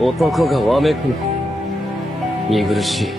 男がわめくな。見苦しい。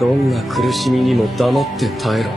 どんな苦しみにも黙って耐えろ。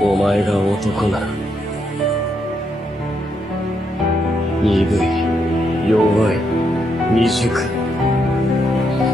お前が男なら。鈍い、弱い、未熟。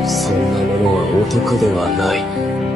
そんなものは男ではない。